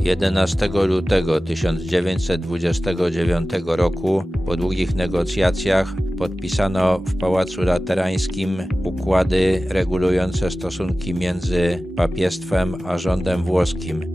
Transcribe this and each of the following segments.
11 lutego 1929 roku po długich negocjacjach podpisano w Pałacu Laterańskim układy regulujące stosunki między papiestwem a rządem włoskim.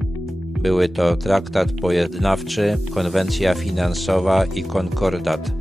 Były to traktat pojednawczy, konwencja finansowa i konkordat.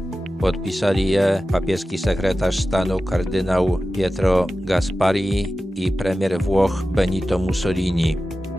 Podpisali je papieski sekretarz stanu kardynał Pietro Gaspari i premier Włoch Benito Mussolini.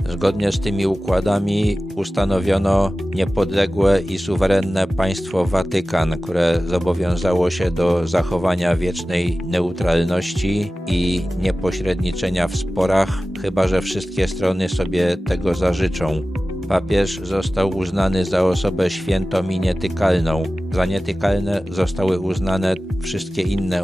Zgodnie z tymi układami ustanowiono niepodległe i suwerenne państwo Watykan, które zobowiązało się do zachowania wiecznej neutralności i niepośredniczenia w sporach, chyba że wszystkie strony sobie tego zażyczą. Papież został uznany za osobę świętą i nietykalną. Za nietykalne zostały uznane wszystkie inne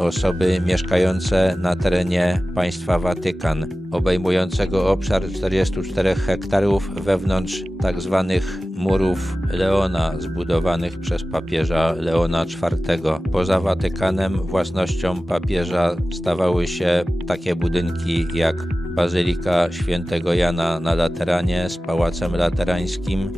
osoby mieszkające na terenie państwa Watykan, obejmującego obszar 44 hektarów wewnątrz tzw. Tak murów Leona zbudowanych przez papieża Leona IV. Poza Watykanem własnością papieża stawały się takie budynki jak Bazylika Świętego Jana na Lateranie z Pałacem Laterańskim,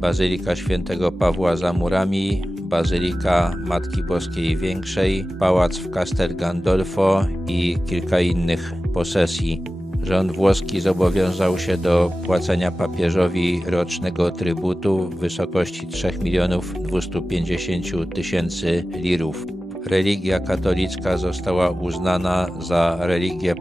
Bazylika Świętego Pawła za murami, Bazylika Matki Boskiej Większej, Pałac w Castel Gandolfo i kilka innych posesji. Rząd włoski zobowiązał się do płacenia papieżowi rocznego trybutu w wysokości 3 milionów 250 tysięcy lirów religia katolicka została uznana za religię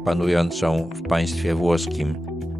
panującą w państwie włoskim.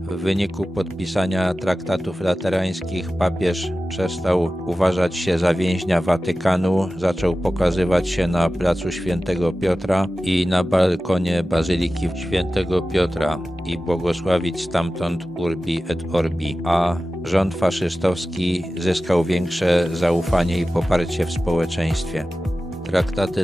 W wyniku podpisania traktatów laterańskich papież przestał uważać się za więźnia Watykanu, zaczął pokazywać się na placu Świętego Piotra i na balkonie Bazyliki Świętego Piotra i błogosławić stamtąd Urbi et Orbi, a rząd faszystowski zyskał większe zaufanie i poparcie w społeczeństwie. Traktaty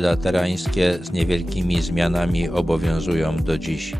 laterańskie z niewielkimi zmianami obowiązują do dziś.